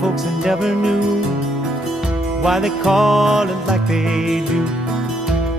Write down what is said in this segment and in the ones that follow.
folks that never knew why they call it like they do.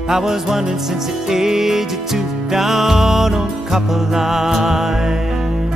I was wondering since the age of two down on Copper Line,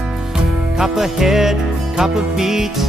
Copperhead, Copper Beach,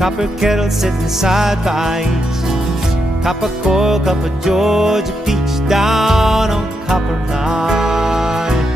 Copper Kettle sitting side by each, Copper Core, Copper Georgia Peach down on Copper Line,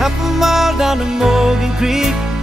half a mile down to Morgan Creek,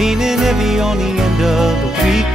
leaning heavy on the end of the creek.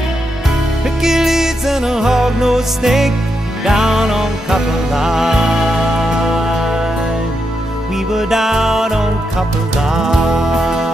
Hercules and a hog-nosed snake down on Copper Line. We were down on Copper Line.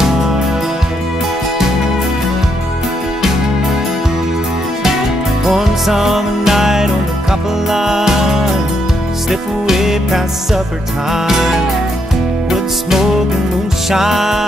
One summer night on the Copper Line, slip away past supper time. Wood smoke and moonshine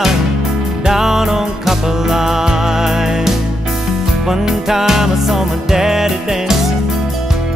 daddy dancing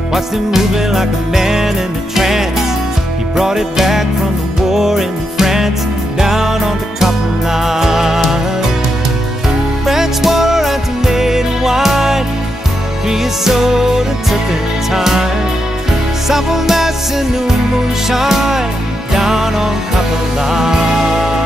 Watched him moving like a man in a trance. He brought it back from the war in France, down on the copper line. French water and tomato wine, creosote and turpentine. Sample mass and new moonshine, down on copper line.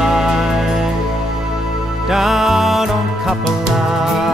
Down on copper line.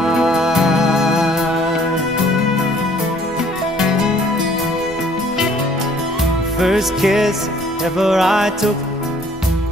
First kiss ever I took,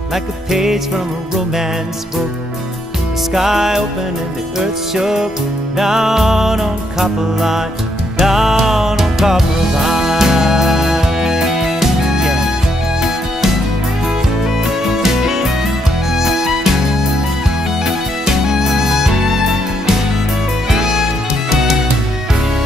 like a page from a romance book. The sky opened and the earth shook, down on copper line, down on copper line. Yeah.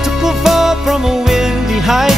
Took a fall from a windy height.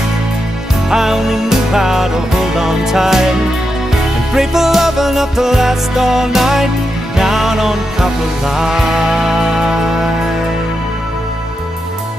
I only how to hold on tight. And pray for love enough to last all night. Down on Copper Line.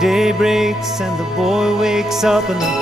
Day breaks and the boy wakes up and the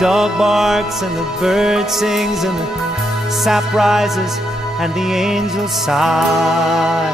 dog barks and the bird sings and the sap rises and the angels sigh.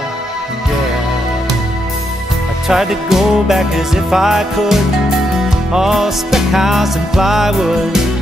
Yeah, I tried to go back as if I could, all spec house and plywood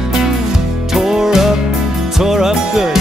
tore up good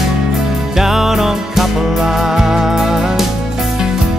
down on Copper.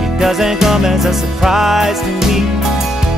It doesn't come as a surprise to me.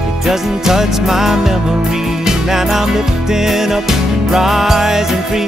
It doesn't touch my memory. And I'm lifting up and rising free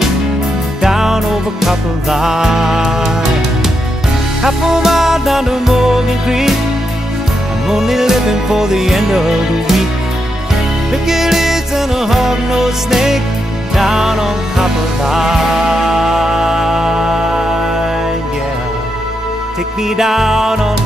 down over Copper Line. Half a mile down to Morgan Creek. I'm only living for the end of the week. Hercules and a hog-nosed snake down me down on